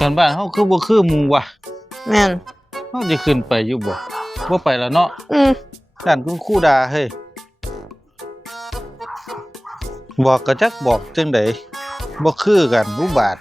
การบ้านเฮาคือบ่คือหมู่ว่ะแม่นเฮาสิขึ้นไปอยู่บ่บ่ไปแล้วเนาะอืมด้านคุณครูด่าเฮ้ยบอกก็จักบอกจังไดบ่คือกันรูบาท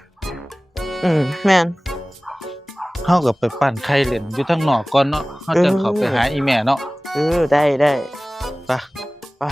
อืมแม่นเฮาก็ไปปั้นไข่เล่นอยู่ทางนอกก่อนเนาะเฮาจังเข้าไปหาอีแม่เนาะเออได้ได้ไปไป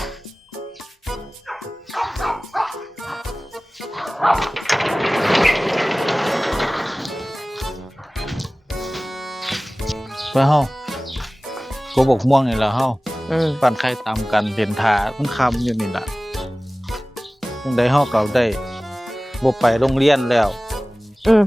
ไปเฮาก็บอกม่วงนี่ล่ะเฮาอืมปั้นไข่ตามกันเรียนทามันคำอยู่นี่ล่ะจังไดเฮาก็ได้บ่ไปโรงเรียนแล้ว อืม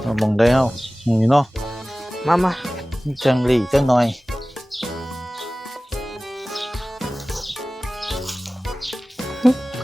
เอามองได้เฮานี่เนาะมามาจังหลีจังหน่อย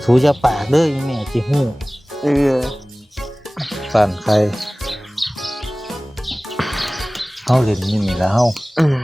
ถูจะปากเด้ออีแม่จิฮู้เออ สั่นใครเฮาเล่นนี่นี่แล้วเฮาอืม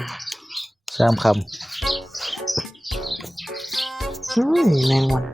สามคอุ้ยแมงวัน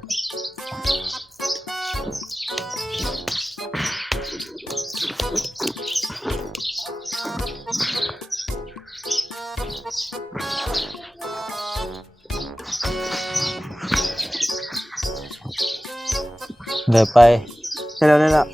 ำเลยไปได้แล้วได้แล้ว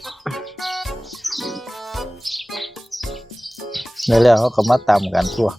ได้แล้วเขาก็มาตามกันทั่ว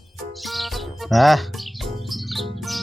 นะ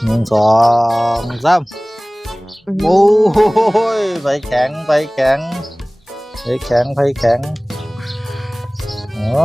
หนึ่งสองสามโอ้ยไปแข็งไปแข็งไปแข็งไปแข็งโอ้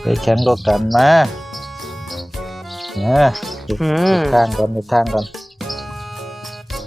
ไปแข็งก็กันมานะอืมทางก่อนไปทางก่อน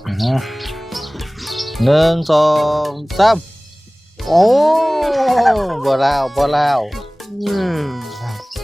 อือฮึหนึ่งสองสามโอ้บ่ลาวบ่ลาวอืม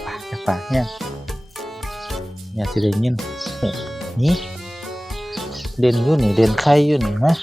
ปากจะปากเนี่ยเนี่ยสิได้ยินนี่เด่นอยู่นี่เด่นไข่อยู่นี่นะ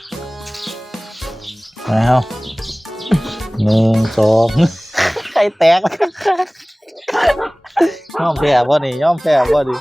เอาหนึ่งสองไข่แตกย่อมแพ้บ่นี่ย่อมแพ้บ่ดิ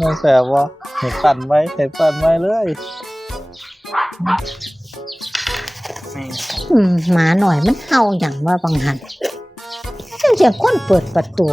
ย่อมแพ้บ่ให้ปั่นไว้ให้ปั่นไว้เลยอืมหมาหน่อยมันเห่าอย่างว่าบางหันจังเสียงคนเปิดประตู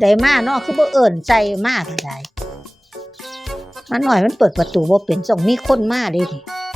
ได้มาเนาะคือบ่เอิ่นใจมากได้หมาหน่อยมันเปิดประตูบ่เป็นส่งมีคนมาเดิ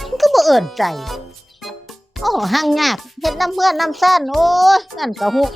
มันก็บ่เอิ่นใจโอ้ห่างยากเฮ็ดน้ำเพื่อนน้ำซ่านโอ้ยนั่นก็ฮุก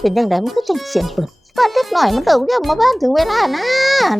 เป็นจังไดมันก็จังเสียงเปิดบ้านเล็กหน่อยมันเลิกเรียกมาบ้านถึงเวลานะ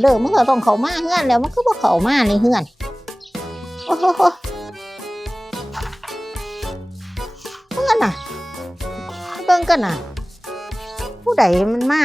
เลิกมันก็ต้องเข้ามาเฮือนแล้วมันก็บ่เข้ามาในเฮือนโอ้โหเบิ่งกันน่ะ บิ่งกันน่ะ ผู้ใดมันมา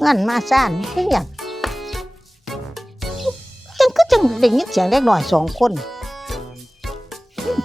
เงินมาซ่านเพียงจังก็จังได้ยินเสียงเล็กหน่อยสองคน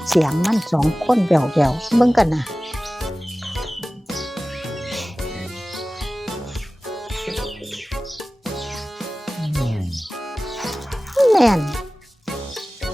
เสียงมันสองคนแววแววเบิ่งกันน่ะแม่น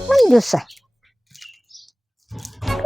มันอยู่ใส่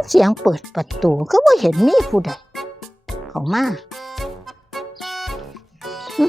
เสียงเปิดประตูก็ไม่เห็นมีผู้ใด เข้ามาหึ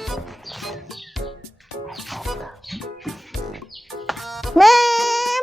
แม่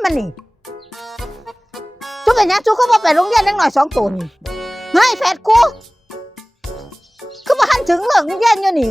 มันนี่ทุกอย่างนี้ทุกเขาบอกไปโรงเรียนเล็กหน่อยสองตัวนี่เฮ้ยแฟดกูคือมาหันถึงเลิกโรงเรียนอยู่นี่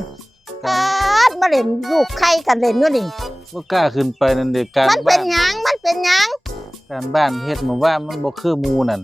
ปาดมาเล่นลูกไข่กันเล่นอยู่นี่บ่กล้าขึ้นไปนั่นเด็กการมันเป็บ้านนหยังมันเป็นหยังการบ้านเฮ็ดมาว่ามันบ่คือหมู่นั่น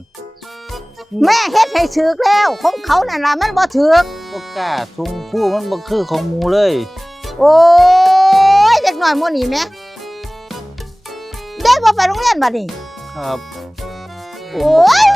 แม่เฮ็ดให้ถึกแล้ว ของเขานั่นล่ะมันบ่ถึกบ่กล้าทุ่งผู้มันบ่คือของหมู่เลย โอ้ยเด็กหน่อยโมนี่แม่ได้บ่ไปโรงเรียนบัดนี้ครับ โอ้ย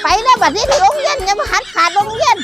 ไปแล้วบัดนี้ไปโรงเรียนอย่ามาหัดขาดโรงเรียน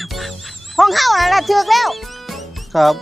ของเฮาน่ะละถึกแล้ว ครับ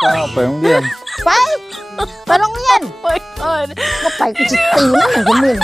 ก็ไปโรงเรียน ไป ไปโรงเรียนโอ้ยโอ้ยก็ไปกูจะตีมันอย่างกับมึง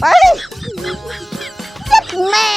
ไปเฮ็ดแม่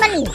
มันนี่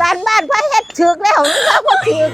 การบ้านพระเฮ็ดถึกแล้วนี่ครับบ่ถึก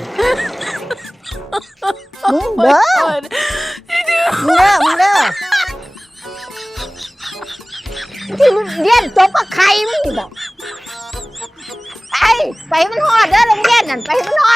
มึงเด้อโอ้ยมึงเด้อมึงเด้อที่มึงเรียนจบกับใครมึงนี่บอกไปไปมันหอดเด้อโรงเรียนนั่นไปมันห